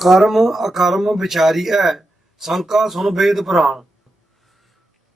ਕਰਮ ਅਕਰਮ ਵਿਚਾਰੀ ਐ ਸੰਕਾ ਸੁਨ ਵੇਦ ਪੁਰਾਣ।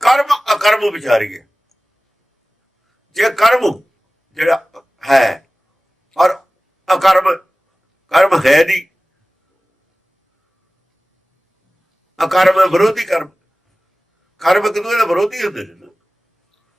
ਕਰਮ ਅਕਰਮ ਵਿਚਾਰੀਏ ਜੇ ਕਰਮ ਜਿਹੜਾ ਹੈ ਔਰ ਅਕਰਮ ਕਰਮ ਹੈ ਨਹੀਂ। ਅਕਰਮ ਹੈ ਵਿਰੋਧੀ ਕਰਮ। ਕਰਮ ਇੱਕ ਦੂਜੇ ਦੇ ਵਿਰੋਧੀ ਹੁੰਦੇ ਨੇ।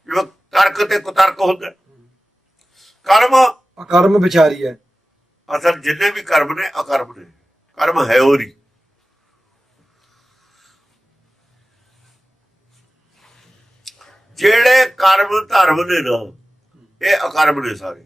ਜਿਵੇਂ ਤਰਕ ਤੇ ਕੁਤਰਕ ਹੁੰਦਾ। ਕਰਮ ਅਕਰਮ ਵਿਚਾਰੀ ਐ। ਅਸਲ ਜਿੰਨੇ ਵੀ ਕਰਮ ਨੇ ਅਕਰਮ ਨੇ। ਕਰਮ ਹੈ ਉਹ ਨਹੀਂ ਜਿਹੜੇ ਕਰਮ ਧਰਮ ਨੇ ਨਾ ਇਹ ਅਕਰਮ ਨੇ ਸਾਰੇ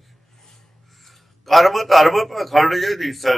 ਕਰਮ ਧਰਮ ਪਖੰਡ ਜੇ ਦੀਸਾ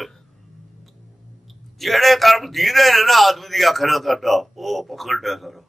ਜਿਹੜੇ ਕਰਮ ਜਿਹਦੇ ਨੇ ਨਾ ਆਦਮੀ ਦੀ ਅੱਖ ਨਾ ਕਰਦਾ ਉਹ ਪਖੰਡ ਹੈ ਸਾਰਾ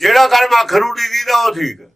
ਜਿਹੜਾ ਕਰਮ ਅੱਖ ਨੂੰ ਨਹੀਂ ਦੀਦਾ ਉਹ ਠੀਕ ਹੈ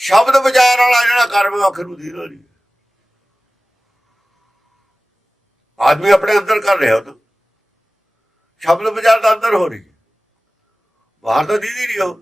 ਸ਼ਬਦ ਵਿਚਾਰ ਵਾਲਾ ਜਿਹੜਾ ਕਰਮ ਅੱਖ ਨੂੰ ਦੀਦਾ ਨਹੀਂ ਆਦਮੀ ਆਪਣੇ ਅੰਦਰ ਕਰ ਰਿਹਾ ਉਹ ਸ਼ਬਦ ਵਿਚਾਰ ਦਾ ਅੰਦਰ ਹੋ ਰਹੀ ਬਾਹਰ ਤਾਂ ਦੀਦੀ ਨਹੀਂ ਉਹ।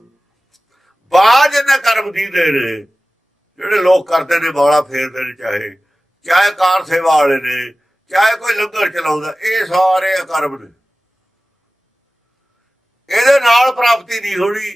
ਬਾਹਰ ਜਿੰਨੇ ਕਰਮ ਦੀਦੇ ਨੇ, ਜਿਹੜੇ ਲੋਕ ਕਰਦੇ ਨੇ ਬਾਲਾ ਫੇਰਦੇ ਨੇ ਚਾਹੇ ਚਾਹੇ ਕਾਰ ਸੇਵਾ ਵਾਲੇ ਨੇ, ਚਾਹੇ ਕੋਈ ਲੰਗਰ ਚਲਾਉਂਦਾ, ਇਹ ਸਾਰੇ ਅਕਰਮ ਨੇ। ਇਹਦੇ ਨਾਲ ਪ੍ਰਾਪਤੀ ਨਹੀਂ ਹੋਣੀ।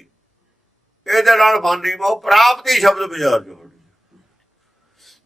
ਇਹਦੇ ਨਾਲ ਬਾਨੀ ਬਹੁ ਪ੍ਰਾਪਤੀ ਸ਼ਬਦ ਬਾਜ਼ਾਰ ਚ ਹੋਣੀ।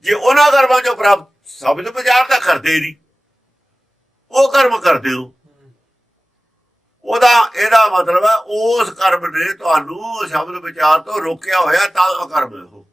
ਜੇ ਉਹਨਾਂ ਕਰਮਾਂ ਚੋਂ ਪ੍ਰਾਪਤ, ਸ਼ਬਦ ਬਾਜ਼ਾਰ ਤਾਂ ਕਰਦੇ ਨਹੀਂ। ਉਹ ਕਰਮ ਕਰਦੇ ਹੋ। ਉਹਦਾ, ਇਹਦਾ ਮਤਲਬ ਹੈ, ਉਸ ਕਰਮ ਨੇ ਤੁਹਾਨੂੰ ਸ਼ਬਦ ਵਿਚਾਰ ਤੋਂ ਰੋਕਿਆ ਹੋਇਆ, ਤਾਂ ਕਰਮ ਹੈ ਉਹ।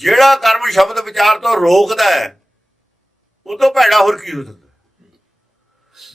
ਜਿਹੜਾ ਕਰਮ ਸ਼ਬਦ ਵਿਚਾਰ ਤੋਂ ਰੋਕਦਾ ਹੈ, ਉਹ ਤੋਂ ਭੈੜਾ ਹੋਰ ਕੀ ਹੋ ਸਕਦਾ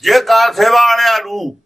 ਜੇ ਕਾਰ ਸੇਵਾ ਵਾਲਿਆਂ ਨੂੰ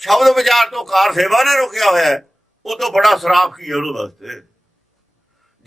ਸ਼ਬਦ ਵਿਚਾਰ ਤੋਂ ਕਾਰ ਸੇਵਾ ਨੇ ਰੋਕਿਆ ਹੋਇਆ ਉਹ ਤੋਂ ਬੜਾ ਸਰਾਪ ਕੀ ਹੈ ਉਹਨੂੰ ਵਾਸਤੇ?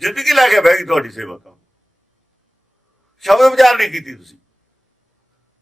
ਜ਼ਿੰਦਗੀ ਲੈ ਕੇ ਬਹਿ ਗਈ ਤੁਹਾਡੀ ਸੇਵਾ ਕੰਮ ਸ਼ਬਦ ਵਿਚਾਰ ਨਹੀਂ ਕੀਤੀ ਤੁਸੀਂ।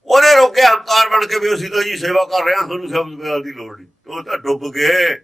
ਉਹਨੇ ਰੋਕਿਆ, ਹੰਕਾਰ ਬਣ ਕੇ ਵੀ ਅਸੀਂ ਤਾਂ ਜੀ ਸੇਵਾ ਕਰ ਰਹੇ ਹਾਂ, ਤੁਹਾਨੂੰ ਸ਼ਬਦ ਵਿਚਾਰ ਦੀ ਲੋੜ ਨਹੀਂ। ਉਹ ਤਾਂ ਡੁੱਬ ਗਏ।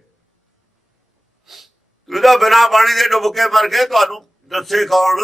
ਤੁਸੀਂ ਤਾਂ ਪਾਣੀ ਦੇ ਡੁੱਬ ਕੇ ਮਰ ਗਏ, ਤੁਹਾਨੂੰ ਦੱਸੇ ਕੌਣ?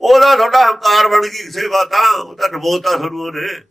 ਉਹਦਾ ਤੁਹਾਡਾ ਹੰਕਾਰ ਬਣ ਗਈ ਸੇਵਾ ਤਾਂ, ਉਹ ਤਾਂ ਡਬੋਤਾ ਤੁਹਾਨੂੰ ਉਹਨੇ।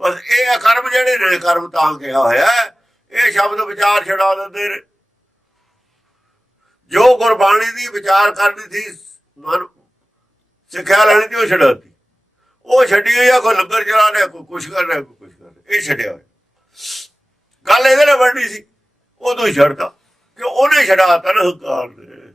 ਬਸ ਇਹ ਕਰਮ ਜਿਹੜੇ ਨੇ, ਕਰਮ ਤਾਂ ਕਿਹਾ ਹੋਇਆ ਇਹ ਸ਼ਬਦ ਵਿਚਾਰ ਛਡਾ ਦਿੰਦੇ ਨੇ। ਜੋ ਗੁਰਬਾਣੀ ਦੀ ਵਿਚਾਰ ਕਰਨੀ ਸੀ, ਮਨ ਸਿੱਖਿਆ ਲੈਣੀ ਸੀ ਉਹ ਛਡਾਤੀ। ਉਹ ਛੱਡੀ ਹੋਈ ਆ, ਕੋਈ ਲੰਗਰ ਚਲਾ ਰਿਹਾ, ਕੋਈ ਕੁਛ ਕਰ ਰਿਹਾ, ਕੋਈ ਕੁਛ ਕਰ ਰਿਹਾ। ਇਹ ਛੱਡਿਆ ਹੋਇਆ। ਗੱਲ ਇਹਦੇ ਨਾਲ ਬਣਨੀ ਸੀ। ਉਦੋਂ ਹੀ ਛੱਡਤਾ। ਕਿ ਉਹਨੇ ਛਡਾਤਾ ਨਾ ਹੰਕਾਰ ਨੇ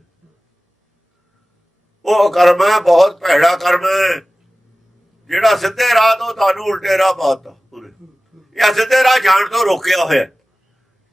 ਉਹ ਕਰਮ ਹੈ, ਬਹੁਤ ਭੈੜਾ ਕਰਮ ਹੈ। ਜਿਹੜਾ ਸਿੱਧੇ ਰਾਹ ਤੋਂ ਤੁਹਾਨੂੰ ਉਲਟੇ ਰਾਹ ਪਾਤਾ ਉਹਨੇ। ਇਹ ਸਿੱਧੇ ਰਾਹ ਜਾਣ ਤੋਂ ਰੋਕਿਆ ਹੋਇਆ।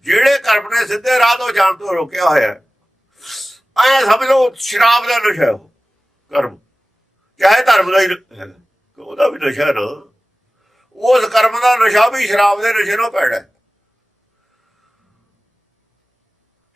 ਜਿਹੜੇ ਕਰਮ ਨੇ ਸਿੱਧੇ ਰਾਹ ਤੋਂ ਜਾਣ ਤੋਂ ਰੋਕਿਆ ਹੋਇਆ। ਐ ਸਮਝ ਲਓ, ਸ਼ਰਾਬ ਦਾ ਨਸ਼ਾ ਕਰਮ। ਚਾਹੇ ਧਰਮ ਦਾ ਹੀ ਉਹਦਾ ਵੀ ਨਸ਼ਾ ਨਾ ਉਸ ਕਰਮ ਦਾ ਨਸ਼ਾ ਵੀ ਸ਼ਰਾਬ ਦੇ ਨਸ਼ੇ ਨੂੰ ਪੈੜਾ।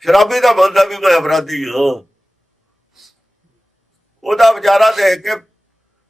ਸ਼ਰਾਬੀ ਦਾ ਬੰਦਾ ਵੀ ਮੈਂ ਅਪਰਾਧੀ ਹਾਂ ਉਹਦਾ ਵਿਚਾਰਾ ਦੇਖ ਕੇ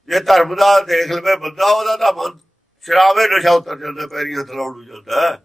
ਜੇ ਧਰਮ ਦਾ ਦੇਖ ਲਵੇ ਬੰਦਾ ਉਹਦਾ ਤਾਂ ਮਨ ਸ਼ਰਾਬੇ ਨਸ਼ਾ ਉਤਰ ਜਾਂਦਾ ਪੈਰੀਆਂ ਥਲਾਉਣ ਨੂੰ ਜਾਂਦਾ।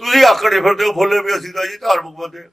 ਤੁਸੀਂ ਆਖੜੇ ਫਿਰਦੇ ਹੋ ਫੁੱਲੇ ਵੀ ਅਸੀਂ ਤਾਂ ਜੀ ਧਾਰਮਿਕ ਬੰਦੇ।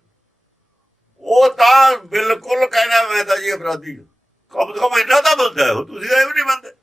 ਉਹ ਤਾਂ ਬਿਲਕੁਲ ਕਹਿੰਦਾ ਮੈਂ ਤਾਂ ਜੀ ਅਪਰਾਧੀ ਹਾਂ ਕਮ ਤੋਂ ਕਮ ਇੰਨਾ ਤਾਂ ਬੰਦਾ ਹੈ ਉਹ, ਤੁਸੀਂ ਤਾਂ ਇਹ ਵੀ ਨਹੀਂ ਬੰਦੇ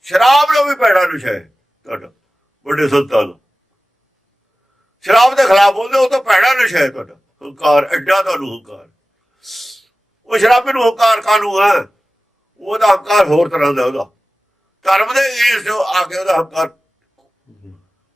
ਸ਼ਰਾਬ ਨੂੰ ਵੀ ਪੈੜਾ ਨਸ਼ਾ ਹੈ ਤੁਹਾਡਾ ਵੱਡੇ ਸੰਤਾਂ ਨੂੰ। ਸ਼ਰਾਬ ਦੇ ਖਿਲਾਫ ਬੋਲਦੇ ਉਹ ਤਾਂ ਪੈੜਾ ਨਸ਼ਾ ਹੈ ਤੁਹਾਡਾ ਹੰਕਾਰ ਐਡਾ ਤੁਹਾਨੂੰ ਹੰਕਾਰ। ਉਹ ਸ਼ਰਾਬੀ ਨੂੰ ਹੰਕਾਰ ਕਾਨੂੰ ਹੈ? ਉਹਦਾ ਹੰਕਾਰ ਹੋਰ ਤਰ੍ਹਾਂ ਦਾ ਉਹਦਾ। ਧਰਮ ਦੇ ਇਸ ਜੋ ਆ ਕੇ ਉਹਦਾ ਹੰਕਾਰ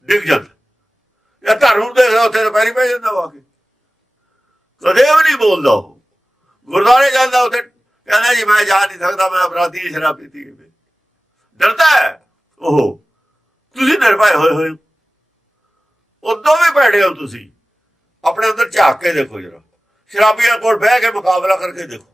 ਡਿੱਗ ਜਾਂਦਾ। ਇਹ ਧਰਮ ਨੂੰ ਦੇਖਦਾ ਉੱਥੇ ਤਾਂ ਪੈਰੀ ਪੈ ਜਾਂਦਾ ਵਾ ਕੇ। ਕਦੇ ਵੀ ਨਹੀਂ ਬੋਲਦਾ ਉਹ। ਗੁਰਦਾਰੇ ਜਾਂਦਾ ਉੱਥੇ ਕਹਿੰਦਾ ਜੀ, ਮੈਂ ਜਾ ਨਹੀਂ ਸਕਦਾ, ਮੈਂ ਅਪਰਾਧੀ ਸ਼ਰਾਬ ਪੀਤੀ ਹੈ। ਡਰਦਾ ਹੈ? ਉਹ ਤੁਸੀਂ ਨਿਰਭੈ ਹੋਏ ਹੋਏ ਹੋ। ਉਦੋਂ ਵੀ ਬੈਠੇ ਹੋ ਤੁਸੀਂ। ਆਪਣੇ ਅੰਦਰ ਝਾਕ ਕੇ ਦੇਖੋ ਜਰਾ। ਸ਼ਰਾਬੀਆਂ ਕੋਲ ਬਹਿ ਕੇ ਮੁਕਾਬਲਾ ਕਰਕੇ ਦੇਖੋ।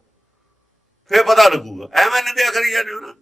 ਫੇਰ ਪਤਾ ਲੱਗੂਗਾ। ਐਵੇਂ ਨਹੀਂ ਦੇਖ ਰਹੀ ਜਾਂਦੇ ਉਹਨਾਂ।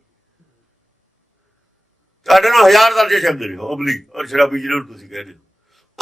ਤੁਹਾਡੇ ਨਾਲ ਹਜ਼ਾਰ ਦਰਜੇ ਚੰਗੇ ਨੇ ਉਹ ਅਮਲੀ ਔਰ ਸ਼ਰਾਬੀ ਜਿਹਨੂੰ ਤੁਸੀਂ ਕਹਿੰਦੇ ਹੋ।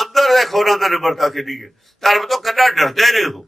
ਅੰਦਰ ਦੇਖੋ ਉਹਨਾਂ ਦਾ ਨਿਮਰਤਾ ਕਿੰਨੀ ਹੈ। ਧਰਮ ਤੋਂ ਕਿੰਨਾ ਡਰਦੇ ਨੇ ਉਹ।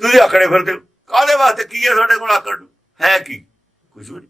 ਤੁਸੀਂ ਆਖੜੇ ਫਿਰਦੇ ਹੋ। ਕਾਹਦੇ ਵਾਸਤੇ? ਕੀ ਹੈ ਸਾਡੇ ਕੋਲ ਆਕੜ? ਨੂੰ? ਹੈ ਕੀ? ਕੁਝ ਵੀ ਨਹੀਂ।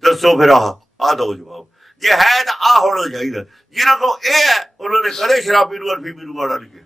ਦੱਸੋ ਫਿਰ ਆਹ ਆ ਦੋ ਜਵਾਬ। ਜੇ ਹੈ ਤਾਂ ਆ ਹੋਣਾ ਚਾਹੀਦਾ। ਜਿਹਨਾਂ ਕੋਲ ਇਹ ਹੈ, ਉਹਨਾਂ ਨੇ ਕਦੇ ਸ਼ਰਾਬੀ ਨੂੰ ਅਰਫੀ ਨੂੰ ਮਾੜਾ ਨਹੀਂ ਕਿਹਾ।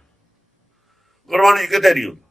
ਗੁਰਬਾਣੀ 'ਚ ਕਿਤੇ ਨਹੀਂ ਹੁੰਦਾ।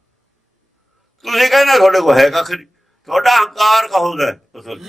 ਤੁਸੀਂ ਕਹਿੰਦੇ ਤੁਹਾਡੇ ਕੋਲ ਹੈ ਕੱਖ ਨਹੀਂ। ਤੁਹਾਡਾ ਹੰਕਾਰ ਕਹੋਂਦਾ ਹੈ? ਅਸਲ 'ਚ।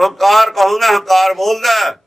ਹੰਕਾਰ ਕਹੋਂਦਾ ਹੰਕਾਰ ਬੋਲਦਾ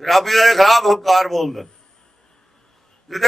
ਸ਼ਰਾਬੀ ਦੇ ਖਿਲਾਫ ਹੰਕਾਰ ਬੋਲਦਾ ਹੈ।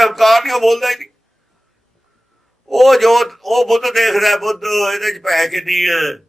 ਹੰਕਾਰ ਨਹੀਂ, ਉਹ ਬੋਲਦਾ ਹੀ ਨਹੀਂ। ਉਹ ਜੋਤ ਉਹ ਬੁੱਧ ਦੇਖਦਾ, ਬੁੱਧ ਇਹਦੇ ਚ ਪੈ ਕਿੰਨੀ ਹੈ।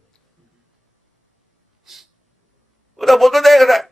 ਉਹਦਾ ਬੁੱਧ ਦੇਖਦਾ।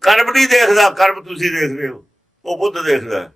ਕਰਮ ਨਹੀਂ ਦੇਖਦਾ, ਕਰਮ ਤੁਸੀਂ ਦੇਖਦੇ ਹੋ। ਉਹ ਬੁੱਧ ਦੇਖਦਾ।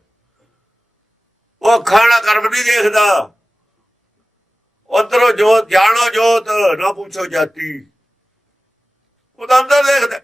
ਉਹ ਅੱਖਾਂ ਨਾਲ ਕਰਮ ਨਹੀਂ ਦੇਖਦਾ। ਉਧਰੋਂ ਜੋਤ ਜਾਣੋ ਜੋਤ, ਨਾ ਪੁੱਛੋ ਜਾਤੀ। ਉਹਦਾ ਅੰਦਰ ਦੇਖਦਾ।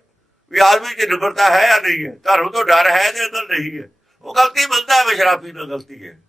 ਵੀ ਆਦਮੀ ਚ ਨਿਬਰਤਾ ਹੈ ਜਾਂ ਨਹੀਂ ਹੈ? ਧਰਮ ਤੋਂ ਡਰ ਹੈ ਤੇ ਅੰਦਰ ਨਹੀਂ ਹੈ? ਉਹ ਗਲਤੀ ਮੰਨਦਾ ਹੈ ਸ਼ਰਾਬੀ ਨਾਲ ਗਲਤੀ ਹੈ।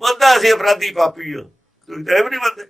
ਮੰਨਦਾ ਅਸੀਂ ਅਪਰਾਧੀ ਪਾਪੀ ਹਾਂ ਤੁਸੀਂ ਤਾਂ ਇਹ ਵੀ ਨਹੀਂ ਮੰਨਦੇ।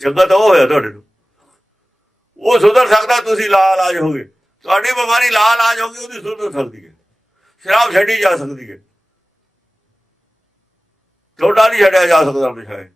ਚੰਗਾ ਤਾਂ ਉਹ ਹੋਇਆ ਤੁਹਾਡੇ ਨੂੰ। ਉਹ ਸੁਧਰ ਸਕਦਾ ਤੁਸੀਂ ਲਾ ਇਲਾਜ ਹੋਗੇ। ਤੁਹਾਡੀ ਬਿਮਾਰੀ ਲਾ ਇਲਾਜ ਹੋਗੀ ਉਹਦੀ ਸੁਧਰ ਸਕਦੀ ਹੈ। ਸ਼ਰਾਬ ਛੱਡੀ ਜਾ ਸਕਦੀ ਹੈ। ਤੁਹਾਡਾ ਨਹੀਂ ਛੱਡਿਆ ਜਾ ਸਕਦਾ ਨਸ਼ਾ ਇਹ।